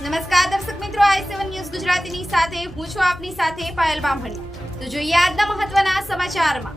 નમસ્કાર, દર્શક મિત્રો, આઈ સેવન ન્યૂઝ ગુજરાતીની સાથે, હું છું આપની સાથે પાયલ બામણી. તો જોઈએ આજના મહત્વના સમાચારમાં.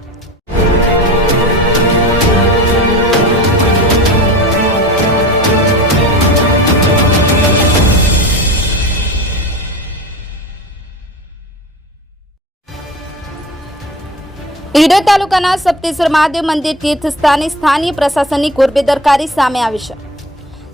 ઈડર તાલુકાના સપ્તેશ્વર મહાદેવ મંદિર તીર્થ સ્થાને સ્થાનીય પ્રશાસનની કોરબેદરકારી સામે આવી છે.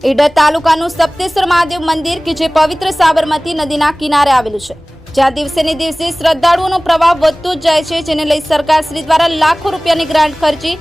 ઈડર તાલુકાનું સપ્તેશ્વર મહાદેવ મંદિર કે જે પવિત્ર સાબરમતી નદીના કિનારે આવેલું છે. જ્યાં દિવસે ને દિવસે શ્રદ્ધાળુઓનો પ્રવાહ વધતો જ જાય છે, જેને લઈ સરકાર શ્રી દ્વારા લાખો રૂપિયાની ગ્રાન્ટ ખર્ચી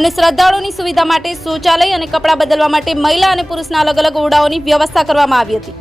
અને શ્રદ્ધાળુઓની સુવિધા માટે શૌચાલય અને કપડાં બદલવા માટે મહિલા અને પુરુષના અલગ અલગ ઓરડાઓની વ્યવસ્થા કરવામાં આવી હતી.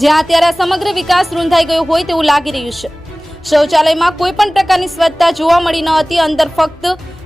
જ્યાં અત્યારે આ સમગ્ર વિકાસ રૂંધાઈ ગયો હોય તેવું લાગી રહ્યું છે. શૌચાલયમાં કોઈ પણ પ્રકારની સ્વચ્છતા જોવા મળી ન હતી, અંદર ફક્ત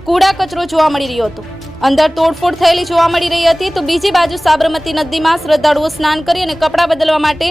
કૂડા કચરો જોવા મળી રહ્યો હતો. અંદર તોડફોડ થયેલી જોવા મળી રહી હતી. તો બીજી બાજુ સાબરમતી નદીમાં શ્રદ્ધાળુઓ સ્નાન કરી અને કપડાં બદલવા માટે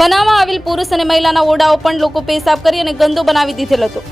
બનાવવામાં આવેલ પુરુષ અને મહિલાના ઓરડાઓ પણ લોકો પેશાબ કરી અને ગંદો બનાવી દીધેલ હતો.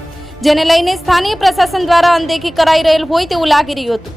જેને લઈને સ્થાનીય પ્રશાસન દ્વારા અનદેખી કરાઈ રહેલ હોય તેવું લાગી રહ્યું હતું.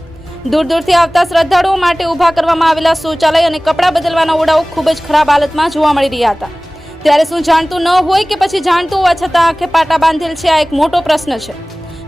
દૂર દૂરથી આવતા શ્રદ્ધાળુઓ માટે ઊભા કરવામાં આવેલા શૌચાલય અને કપડાં બદલવાના ઓરડાઓ ખૂબ જ ખરાબ હાલતમાં જોવા મળી રહ્યા હતા. ત્યારે શું જાણતું ન હોય કે પછી જાણતું હોવા છતાં આંખે પાટા બાંધેલ છે, આ એક મોટો પ્રશ્ન છે.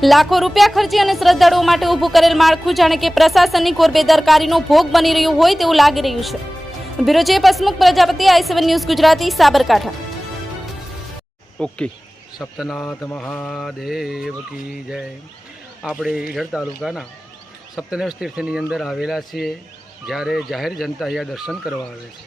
લાખો રૂપિયા ખર્ચી અને શ્રદ્ધાળુઓ માટે ઊભું કરેલ માળખું જાણે કે પ્રશાસનની કોરબેદરકારીનો ભોગ બની રહ્યું હોય તેવું લાગી રહ્યું છે. બ્યુરો જે પસમુખ Prajapati, I seven news Gujarati, Sabarkantha. Okay. Saptanath Mahadev કી જય. આપણે ઈડર તાલુકાના સપ્તનેશ તીર્થની અંદર આવેલા છીએ, જ્યારે જાહેર જનતા અહીંયા દર્શન કરવા આવે છે.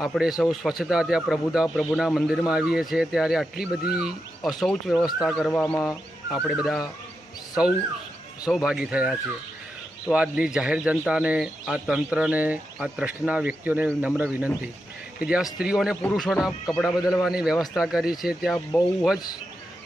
આપણે સૌ સ્વચ્છતા ત્યાં પ્રભુતા પ્રભુના મંદિરમાં આવીએ છીએ, ત્યારે આટલી બધી અશૌચ વ્યવસ્થા કરવામાં આપણે બધા સૌ સૌભાગી થયા છીએ. તો આજની જાહેર જનતાને, આ તંત્રને, આ ટ્રસ્ટના વ્યક્તિઓને નમ્ર વિનંતી કે જ્યાં સ્ત્રીઓ અને પુરુષોના કપડાં બદલવાની વ્યવસ્થા કરી છે, ત્યાં બહુ જ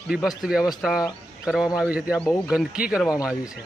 બીભસ્ત વ્યવસ્થા કરવામાં આવી છે, ત્યાં બહુ ગંદકી કરવામાં આવી છે.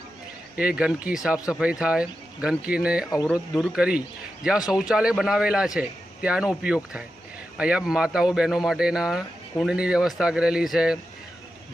એ ગંદકી સાફ સફાઈ થાય, ગંદકીને અવરોધ દૂર કરી જ્યાં શૌચાલય બનાવેલા છે, ત્યાંનો ઉપયોગ થાય. અહીંયા માતાઓ બહેનો માટેના કુંડની વ્યવસ્થા કરેલી છે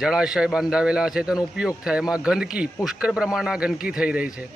જળાશય બાંધાવેલા છે તેનો ઉપયોગ થાય. એમાં ગંદકી, પુષ્કળ પ્રમાણમાં ગંદકી થઈ રહી છે.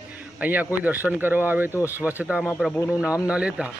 અહીંયા કોઈ દર્શન કરવા આવે તો સ્વચ્છતામાં પ્રભુનું નામ ન લેતા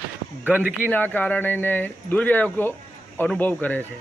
ગંદકીના કારણે ને દુર્વ્યયોગો અનુભવ કરે છે.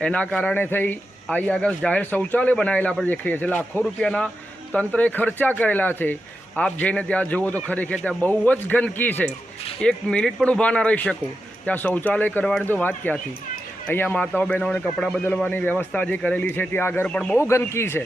એના કારણે થઈ અહીં આગળ જાહેર શૌચાલય બનાવેલા આપણે દેખીએ છીએ લાખો રૂપિયાના તંત્રએ ખર્ચા કરેલા છે. આપ જઈને ત્યાં જુઓ તો ખરેખર ત્યાં બહુ જ ગંદકી છે. એક મિનિટ પણ ઊભા ના રહી શકો. ત્યાં શૌચાલય કરવાની તો વાત ક્યાંથી? અહીંયા માતાઓ બહેનોને કપડાં બદલવાની વ્યવસ્થા જે કરેલી છે તે આગળ પણ બહુ ગંદકી છે.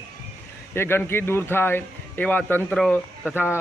એ ગંદકી દૂર થાય એવા તંત્ર તથા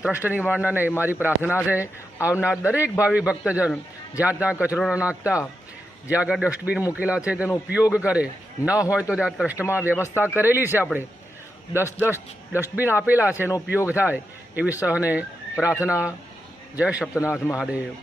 ટ્રસ્ટ નિવારણને મારી પ્રાર્થના છે. આવનાર દરેક ભાવિ ભક્તજન જ્યાં ત્યાં કચરો ન નાખતા, જ્યાં આગળ ડસ્ટબિન મૂકેલા છે તેનો ઉપયોગ કરે. ન હોય તો ત્યાં ટ્રસ્ટમાં વ્યવસ્થા કરેલી છે આપણે. દસ દસ ડસ્ટબિન આપેલા છે એનો ઉપયોગ થાય એવી સહને પ્રાર્થના. જય સપ્તનાથ મહાદેવ.